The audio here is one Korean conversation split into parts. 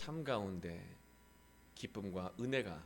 삶 가운데 기쁨과 은혜가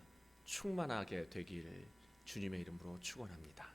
충만하게 되기를 주님의 이름으로 축원합니다.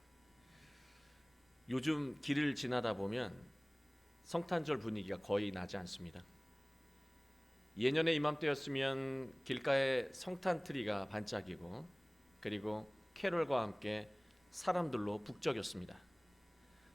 요즘 길을 지나다 보면 성탄절 분위기가 거의 나지 않습니다. 예년에 이맘때였으면 길가에 성탄 트리가 반짝이고 그리고 캐롤과 함께 사람들로 북적였습니다.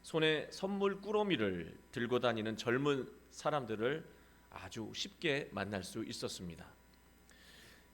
손에 선물 꾸러미를 들고 다니는 젊은 사람들을 아주 쉽게 만날 수 있었습니다.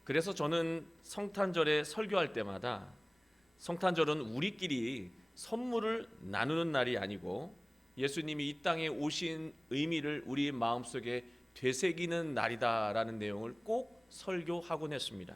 그래서 저는 성탄절에 설교할 때마다 성탄절은 우리끼리 선물을 나누는 날이 아니고 예수님이 이 땅에 오신 의미를 우리 마음속에 되새기는 날이다라는 내용을 꼭 설교하곤 했습니다.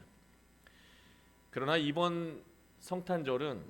그러나 이번 성탄절은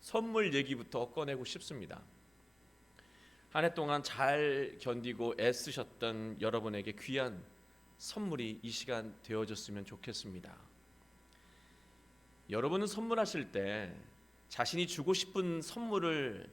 선물 얘기부터 꺼내고 싶습니다. 한 해 동안 잘 견디고 애쓰셨던 여러분에게 귀한 선물이 이 시간 되어졌으면 좋겠습니다. 여러분은 선물하실 때 자신이 주고 싶은 선물을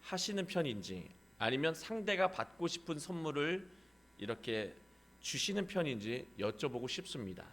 하시는 편인지 아니면 상대가 받고 싶은 선물을 이렇게 주시는 편인지 여쭤보고 싶습니다.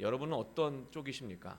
여러분은 어떤 쪽이십니까?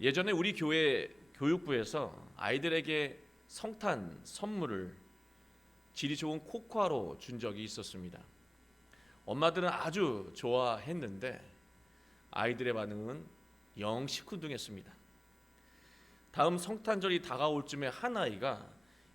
예전에 우리 교회 교육부에서 아이들에게 성탄 선물을 질이 좋은 코코아로 준 적이 있었습니다. 엄마들은 아주 좋아했는데 아이들의 반응은 영 시큰둥했습니다. 다음 성탄절이 다가올 쯤에 한 아이가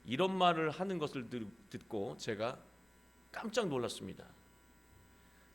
이런 말을 하는 것을 듣고 제가 깜짝 놀랐습니다.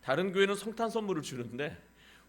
다른 교회는 성탄 선물을 주는데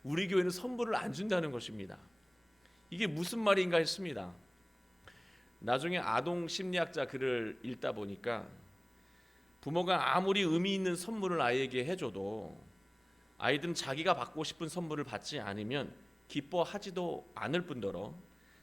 우리 교회는 선물을 안 준다는 것입니다. 이게 무슨 말인가 했습니다. 나중에 아동 심리학자 글을 읽다 보니까 부모가 아무리 의미 있는 선물을 아이에게 해줘도 아이들은 자기가 받고 싶은 선물을 받지 않으면 기뻐하지도 않을 뿐더러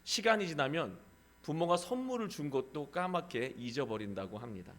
시간이 지나면 부모가 선물을 준 것도 까맣게 잊어버린다고 합니다.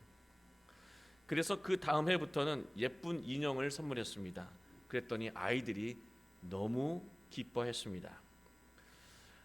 그래서 그 다음 해부터는 예쁜 인형을 선물했습니다. 그랬더니 아이들이 너무 기뻐했습니다.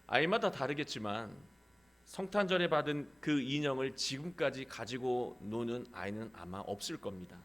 아이마다 다르겠지만 성탄절에 받은 그 인형을 지금까지 가지고 노는 아이는 아마 없을 겁니다.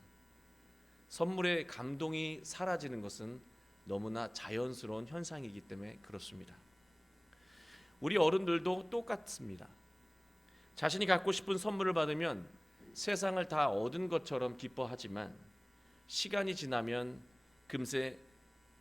선물의 감동이 사라지는 것은 너무나 자연스러운 현상이기 때문에 그렇습니다. 우리 어른들도 똑같습니다. 자신이 갖고 싶은 선물을 받으면 세상을 다 얻은 것처럼 기뻐하지만 시간이 지나면 금세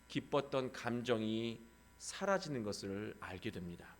기뻤던 감정이 사라지는 것을 알게 됩니다.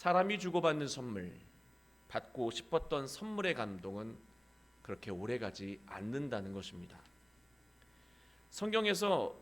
사람이 주고받는 선물, 받고 싶었던 선물의 감동은 그렇게 오래가지 않는다는 것입니다. 성경에서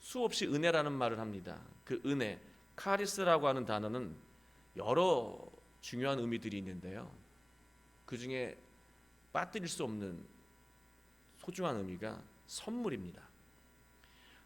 수없이 은혜라는 말을 합니다. 그 은혜, 카리스라고 하는 단어는 여러 중요한 의미들이 있는데요. 그 중에 빠뜨릴 수 없는 소중한 의미가 선물입니다.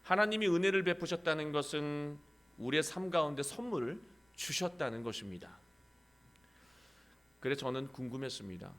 하나님이 은혜를 베푸셨다는 것은 우리의 삶 가운데 선물을 주셨다는 것입니다. 그래 저는 궁금했습니다.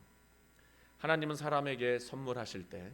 하나님은 사람에게 선물하실 때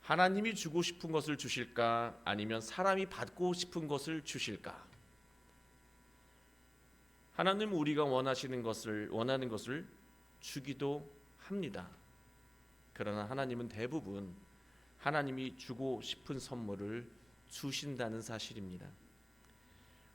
하나님이 주고 싶은 것을 주실까 아니면 사람이 받고 싶은 것을 주실까? 하나님은 우리가 원하시는 것을 원하는 것을 주기도 합니다. 그러나 하나님은 대부분 하나님이 주고 싶은 선물을 주신다는 사실입니다.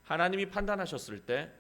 하나님이 판단하셨을 때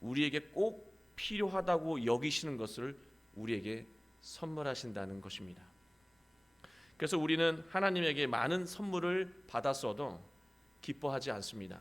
우리에게 꼭 필요하다고 여기시는 것을 우리에게 선물하신다는 것입니다. 그래서 우리는 하나님에게 많은 선물을 받았어도 기뻐하지 않습니다.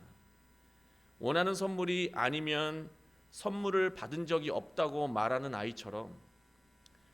원하는 선물이 아니면 선물을 받은 적이 없다고 말하는 아이처럼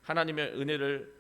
하나님의 은혜를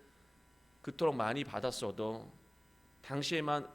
그토록 많이 받았어도 당시에만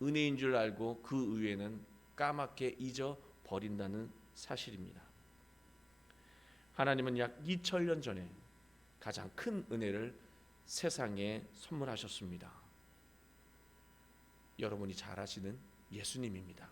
은혜인 줄 알고 그 위에는 까맣게 잊어 버린다는 사실입니다. 하나님은 약 2000년 전에 가장 큰 은혜를 세상에 선물하셨습니다. 여러분이 잘 아시는 예수님입니다.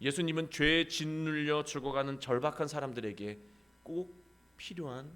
예수님은 죄에 짓눌려 죽어가는 절박한 사람들에게 꼭 필요한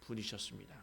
분이셨습니다.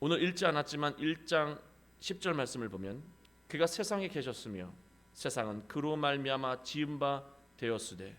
오늘 읽지 않았지만 1장 10절 말씀을 보면 그가 세상에 계셨으며 세상은 그로 말미암아 지은 바 되었으되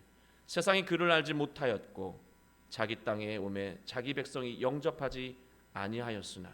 세상이 그를 알지 못하였고 자기 땅에 오매 자기 백성이 영접하지 아니하였으나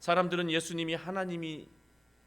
사람들은 예수님이 하나님이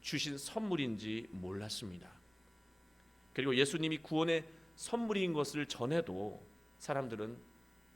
주신 선물인지 몰랐습니다. 그리고 예수님이 구원의 선물인 것을 전해도 사람들은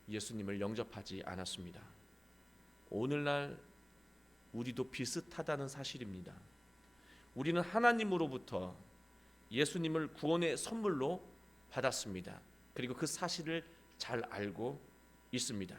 예수님을 영접하지 않았습니다. 오늘날 우리도 비슷하다는 사실입니다. 우리는 하나님으로부터 예수님을 구원의 선물로 받았습니다. 그리고 그 사실을 잘 알고 있습니다.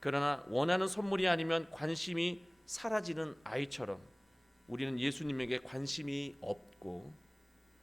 그러나 원하는 선물이 아니면 관심이 사라지는 아이처럼 우리는 예수님에게 관심이 없고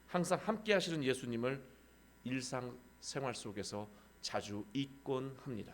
항상 함께 하시는 예수님을 일상 생활 속에서 자주 잊곤 합니다.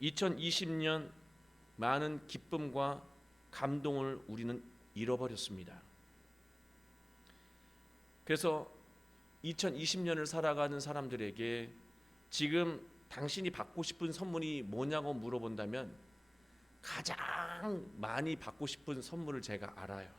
2020년 많은 기쁨과 감동을 우리는 잃어버렸습니다. 그래서 2020년을 살아가는 사람들에게 지금 당신이 받고 싶은 선물이 뭐냐고 물어본다면 가장 많이 받고 싶은 선물을 제가 알아요.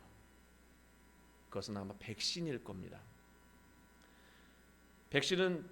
그것은 아마 백신일 겁니다. 백신은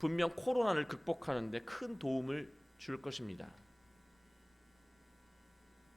분명 코로나를 극복하는데 큰 도움을 줄 것입니다.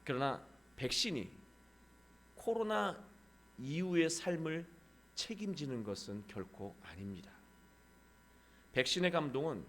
그러나 백신이 코로나 이후의 삶을 책임지는 것은 결코 아닙니다. 백신의 감동은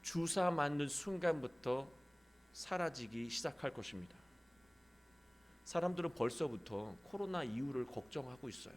주사 맞는 순간부터 사라지기 시작할 것입니다. 사람들은 벌써부터 코로나 이후를 걱정하고 있어요.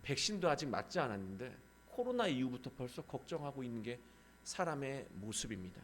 백신도 아직 맞지 않았는데 코로나 이후부터 벌써 걱정하고 있는 게 사람의 모습입니다.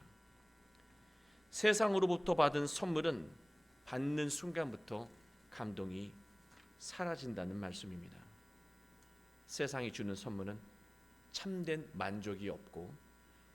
세상으로부터 받은 선물은 받는 순간부터 감동이 사라진다는 말씀입니다. 세상이 주는 선물은 참된 만족이 없고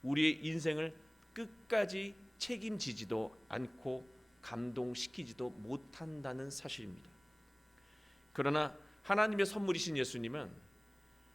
우리의 인생을 끝까지 책임지지도 않고 감동시키지도 못한다는 사실입니다. 그러나 하나님의 선물이신 예수님은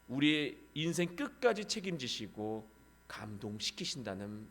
우리의 인생 끝까지 책임지시고 감동시키신다는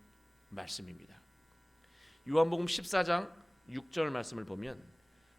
말씀입니다. 요한복음 14장 6절 말씀을 보면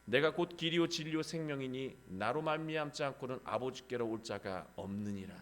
내가 곧 길이요 진리요 생명이니 나로 말미암지 않고는 아버지께로 올 자가 없느니라.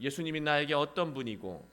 예수님이 나에게 어떤 분이고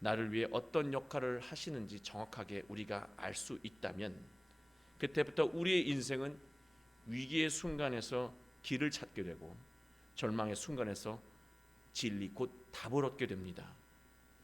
나를 위해 어떤 역할을 하시는지 정확하게 우리가 알 수 있다면 그때부터 우리의 인생은 위기의 순간에서 길을 찾게 되고 절망의 순간에서 진리 곧 답을 얻게 됩니다.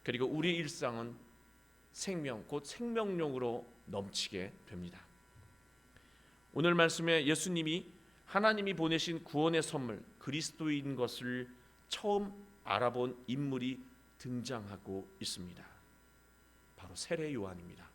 그리고 우리 일상은 생명 곧 생명력으로 넘치게 됩니다. 오늘 말씀에 예수님이 하나님이 보내신 구원의 선물 그리스도인 것을 처음 알아본 인물이 등장하고 있습니다. 바로 세례 요한입니다.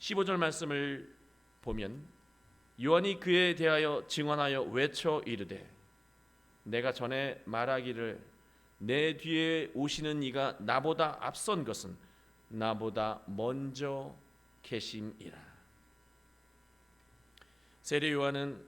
15절 말씀을 보면 요한이 그에 대하여 증언하여 외쳐 이르되 내가 전에 말하기를 내 뒤에 오시는 이가 나보다 앞선 것은 나보다 먼저 계심이라. 세례 요한은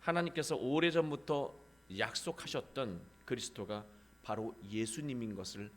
하나님께서 오래전부터 약속하셨던 그리스도가 바로 예수님인 것을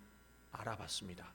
알아봤습니다.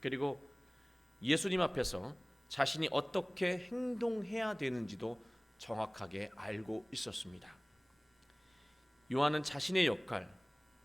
그리고 예수님 앞에서 자신이 어떻게 행동해야 되는지도 정확하게 알고 있었습니다. 요한은 자신의 역할,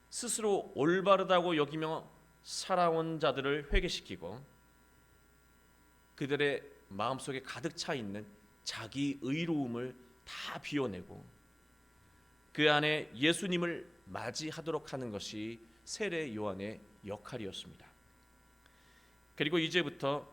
스스로 올바르다고 여기며 살아온 자들을 회개시키고 그들의 마음속에 가득 차 있는 자기 의로움을 다 비워내고 그 안에 예수님을 맞이하도록 하는 것이 세례 요한의 역할이었습니다. 그리고 이제부터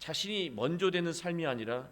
자신이 먼저 되는 삶이 아니라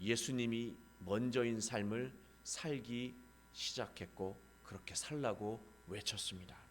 예수님이 먼저인 삶을 살기 시작했고 그렇게 살라고 외쳤습니다.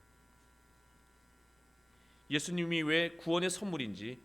예수님이 왜 구원의 선물인지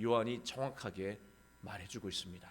요한이 정확하게 말해주고 있습니다.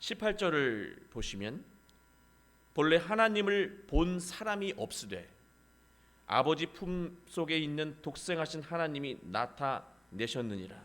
18절을 보시면 본래 하나님을 본 사람이 없으되 아버지 품 속에 있는 독생하신 하나님이 나타내셨느니라.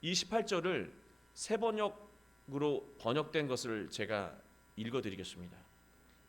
이 18절을 세 번역으로 번역된 것을 제가 읽어드리겠습니다.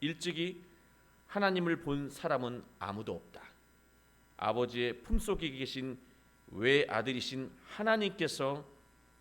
일찍이 하나님을 본 사람은 아무도 없다. 아버지의 품속에 계신 외아들이신 하나님께서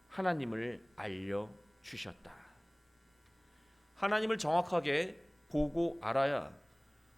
하나님을 알려 주셨다. 하나님을 정확하게 보고 알아야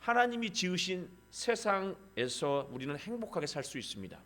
하나님이 지으신 세상에서 우리는 행복하게 살 수 있습니다.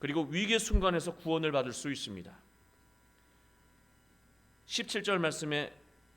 그리고 위기의 순간에서 구원을 받을 수 있습니다. 17절 말씀에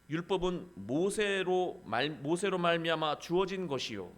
율법은 모세로 말 모세로 말미암아 주어진 것이요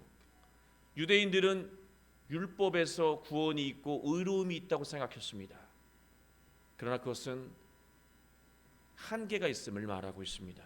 유대인들은 율법에서 구원이 있고 의로움이 있다고 생각했습니다. 그러나 그것은 한계가 있음을 말하고 있습니다.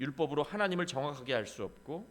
율법으로 하나님을 정확하게 알 수 없고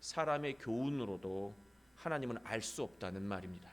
사람의 교훈으로도 하나님은 알 수 없다는 말입니다.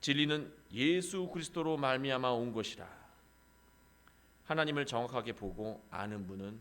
진리는 예수 그리스도로 말미암아 온 것이라. 하나님을 정확하게 보고 아는 분은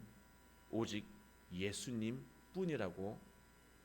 오직 예수님 뿐이라고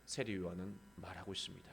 세례 요한은 말하고 있습니다.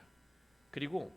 그리고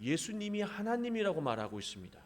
예수님이 하나님이라고 말하고 있습니다.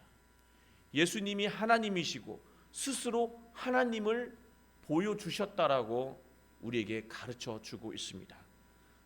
예수님이 하나님이시고 스스로 하나님을 보여주셨다라고 우리에게 가르쳐 주고 있습니다.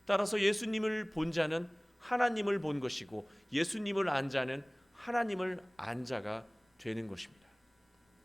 따라서 예수님을 본 자는 하나님을 본 것이고 예수님을 안 자는 하나님을 안 자가 되는 것입니다.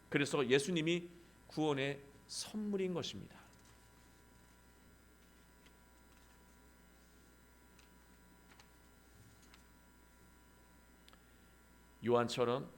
그래서 예수님이 구원의 선물인 것입니다. 요한처럼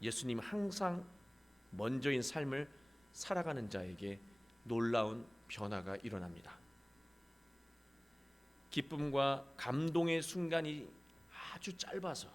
예수님 항상 먼저인 삶을 살아가는 자에게 놀라운 변화가 일어납니다. 기쁨과 감동의 순간이 아주 짧아서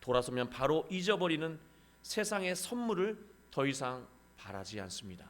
돌아서면 바로 잊어버리는 세상의 선물을 더 이상 바라지 않습니다.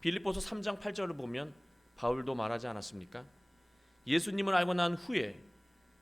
빌립보서 3장 8절을 보면 바울도 말하지 않았습니까? 예수님을 알고 난 후에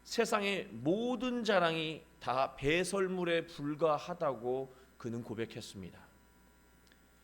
세상의 모든 자랑이 다 배설물에 불과하다고 그는 고백했습니다.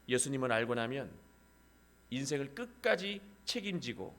예수님을 알고 나면 인생을 끝까지 책임지고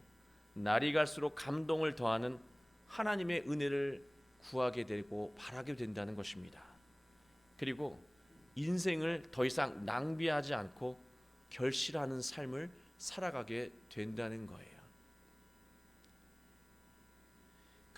날이 갈수록 감동을 더하는 하나님의 은혜를 구하게 되고 바라게 된다는 것입니다. 그리고 인생을 더 이상 낭비하지 않고 결실하는 삶을 살아가게 된다는 거예요.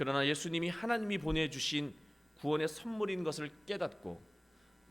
그러나 예수님이 하나님이 보내주신 구원의 선물인 것을 깨닫고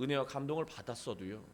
은혜와 감동을 받았어도요.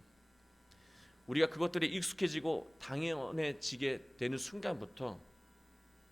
우리가 그것들에 익숙해지고 당연해지게 되는 순간부터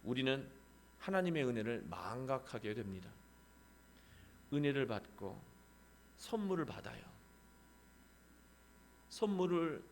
우리는 하나님의 은혜를 망각하게 됩니다. 은혜를 받고 선물을 받아요. 선물을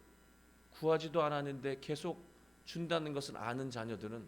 구하지도 않았는데 계속 준다는 것을 아는 자녀들은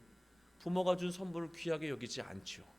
부모가 준 선물을 귀하게 여기지 않죠.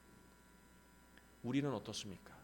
우리는 어떻습니까?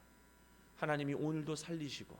하나님이 오늘도 살리시고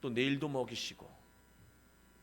또 내일도 먹이시고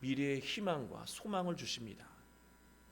미래의 희망과 소망을 주십니다.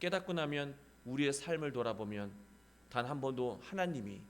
깨닫고 나면 우리의 삶을 돌아보면 단 한 번도 하나님이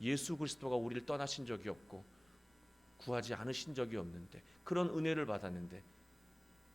예수 그리스도가 우리를 떠나신 적이 없고 구하지 않으신 적이 없는데 그런 은혜를 받았는데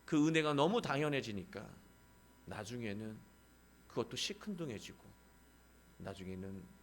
그 은혜가 너무 당연해지니까 나중에는 그것도 시큰둥해지고 나중에는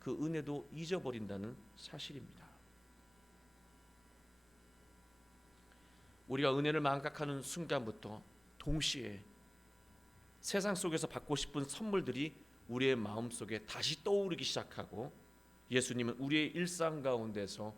그 은혜도 잊어버린다는 사실입니다. 우리가 은혜를 망각하는 순간부터 동시에 세상 속에서 받고 싶은 선물들이 우리의 마음 속에 다시 떠오르기 시작하고 예수님은 우리의 일상 가운데서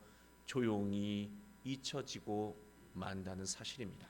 조용히 잊혀지고 만다는 사실입니다.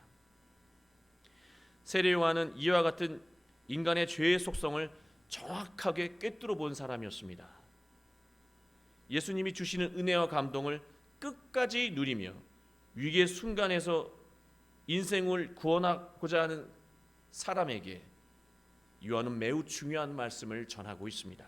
세례 요한은 이와 같은 인간의 죄의 속성을 정확하게 꿰뚫어 본 사람이었습니다. 예수님이 주시는 은혜와 감동을 끝까지 누리며 위기의 순간에서 인생을 구원하고자 하는 사람에게 요한은 매우 중요한 말씀을 전하고 있습니다.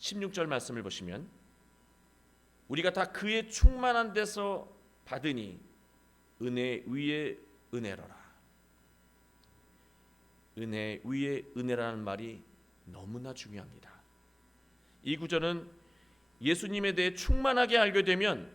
16절 말씀을 보시면 우리가 다 그의 충만한 데서 받으니 은혜 위에 은혜로라. 은혜 위에 은혜라는 말이 너무나 중요합니다. 이 구절은 예수님에 대해 충만하게 알게 되면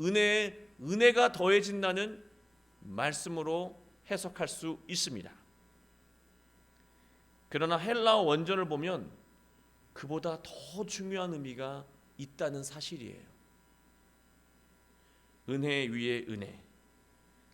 은혜에 은혜가 더해진다는 말씀으로 해석할 수 있습니다. 그러나 헬라어 원전을 보면 그보다 더 중요한 의미가 있다는 사실이에요. 은혜 위에 은혜.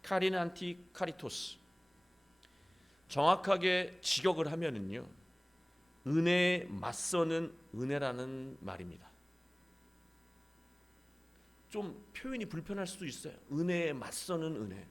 카린 안티 카리토스. 정확하게 직역을 하면은요. 은혜에 맞서는 은혜라는 말입니다. 좀 표현이 불편할 수도 있어요. 은혜에 맞서는 은혜.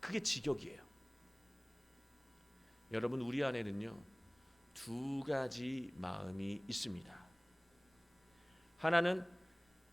그게 직역이에요. 여러분 우리 안에는요 두 가지 마음이 있습니다. 하나는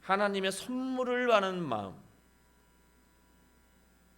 하나님의 선물을 받는 마음.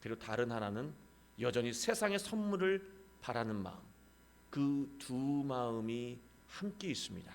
그리고 다른 하나는 여전히 세상의 선물을 바라는 마음. 그 두 마음이 함께 있습니다.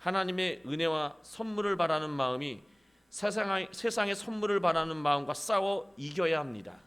하나님의 은혜와 선물을 바라는 마음이 세상의, 세상의 선물을 바라는 마음과 싸워 이겨야 합니다.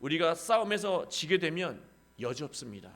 우리가 싸움에서 지게 되면 여지없습니다.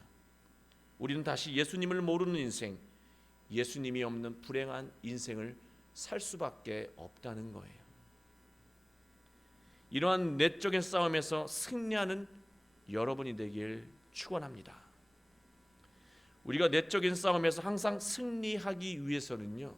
우리는 다시 예수님을 모르는 인생, 예수님이 없는 불행한 인생을 살 수밖에 없다는 거예요. 이러한 내적인 싸움에서 승리하는 여러분이 되길 축원합니다. 우리가 내적인 싸움에서 항상 승리하기 위해서는요.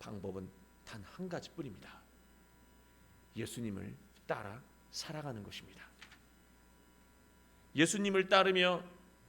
방법은 단 한 가지뿐입니다. 예수님을 따라 살아가는 것입니다. 예수님을 따르며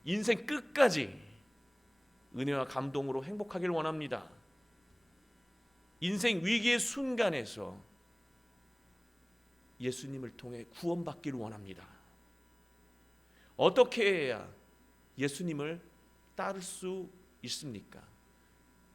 인생 끝까지 은혜와 감동으로 행복하길 원합니다. 인생 위기의 순간에서 예수님을 통해 구원받기를 원합니다. 어떻게 해야 예수님을 따를 수 있습니까?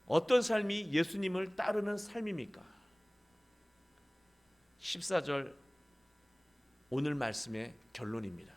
어떤 삶이 예수님을 따르는 삶입니까? 14절 오늘 말씀의 결론입니다.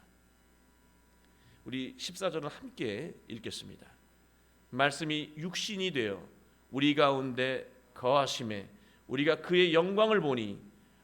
우리 14절을 함께 읽겠습니다. 말씀이 육신이 되어 우리 가운데 거하심에 우리가 그의 영광을 보니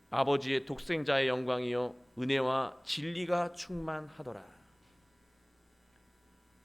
아버지의 독생자의 영광이요 은혜와 진리가 충만하더라.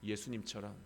예수님처럼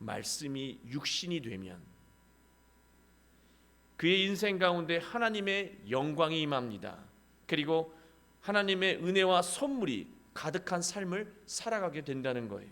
말씀이 육신이 되면 그의 인생 가운데 하나님의 영광이 임합니다. 그리고 하나님의 은혜와 선물이 가득한 삶을 살아가게 된다는 거예요.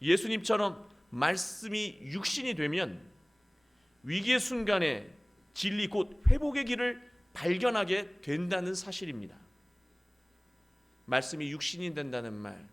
예수님처럼 말씀이 육신이 되면 위기의 순간에 진리 곧 회복의 길을 발견하게 된다는 사실입니다. 말씀이 육신이 된다는 말,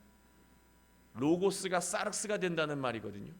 로고스가 사르스가 된다는 말이거든요.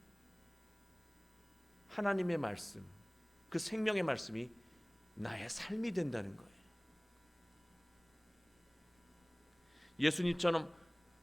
하나님의 말씀, 그 생명의 말씀이 나의 삶이 된다는 거예요. 예수님처럼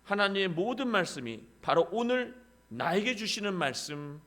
하나님의 모든 말씀이 바로 오늘 나에게 주시는 말씀,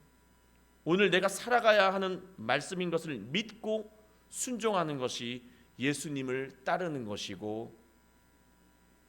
오늘 내가 살아가야 하는 말씀인 것을 믿고 순종하는 것이 예수님을 따르는 것이고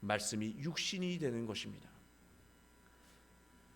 말씀이 육신이 되는 것입니다.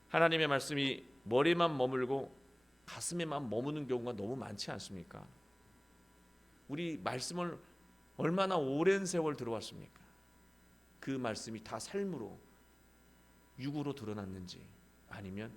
하나님의 말씀이 머리만 머물고 가슴에만 머무는 경우가 너무 많지 않습니까? 우리 말씀을 얼마나 오랜 세월 들어왔습니까? 그 말씀이 다 삶으로 육으로 드러났는지 아니면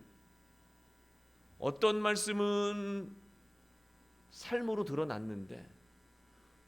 어떤 말씀은 삶으로 드러났는데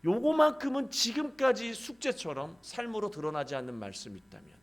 요거만큼은 지금까지 숙제처럼 삶으로 드러나지 않는 말씀이 있다면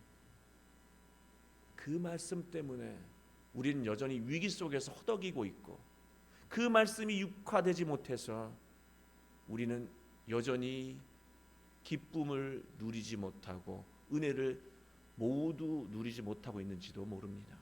그 말씀 때문에 우리는 여전히 위기 속에서 허덕이고 있고 그 말씀이 육화되지 못해서 우리는 여전히 기쁨을 누리지 못하고 은혜를 모두 누리지 못하고 있는지도 모릅니다.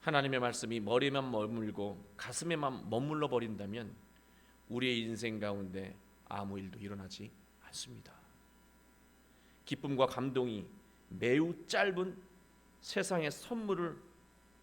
하나님의 말씀이 머리만 머물고 가슴에만 머물러 버린다면 우리의 인생 가운데 아무 일도 일어나지 않습니다. 기쁨과 감동이 매우 짧은 세상의 선물을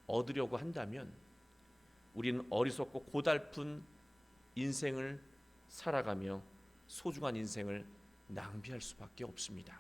얻으려고 한다면 우리는 어리석고 고달픈 인생을 살아가며 소중한 인생을 낭비할 수밖에 없습니다.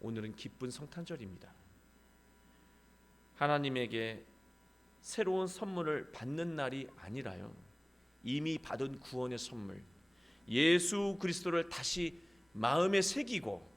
오늘은 기쁜 성탄절입니다. 하나님에게 새로운 선물을 받는 날이 아니라요. 이미 받은 구원의 선물, 예수 그리스도를 다시 마음에 새기고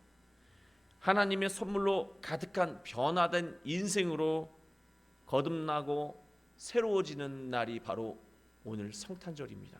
하나님의 선물로 가득한 변화된 인생으로 거듭나고 새로워지는 날이 바로 오늘 성탄절입니다.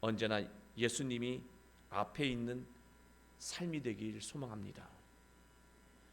언제나 예수님이 앞에 있는 삶이 되길 소망합니다.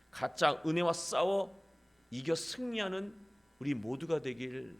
가짜 은혜와 싸워 이겨 승리하는 우리 모두가 되길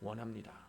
원합니다.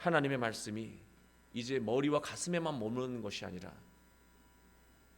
하나님의 말씀이 이제 머리와 가슴에만 머무는 것이 아니라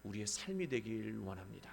우리의 삶이 되길 원합니다.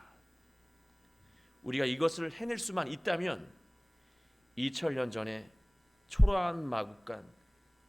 우리가 이것을 해낼 수만 있다면 2000년 전에 초라한 마국간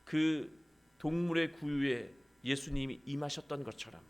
그 동물의 구유에 예수님이 임하셨던 것처럼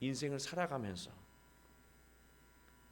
인생을 살아가면서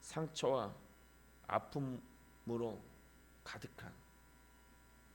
상처와 아픔으로 가득한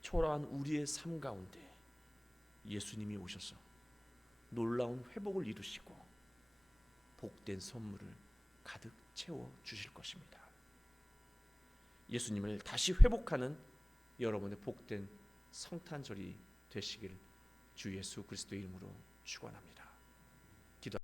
초라한 우리의 삶 가운데 예수님이 오셔서 놀라운 회복을 이루시고 복된 선물을 가득 채워 주실 것입니다. 예수님을 다시 회복하는 여러분의 복된 성탄절이 되시길 주 예수 그리스도의 이름으로 축원합니다.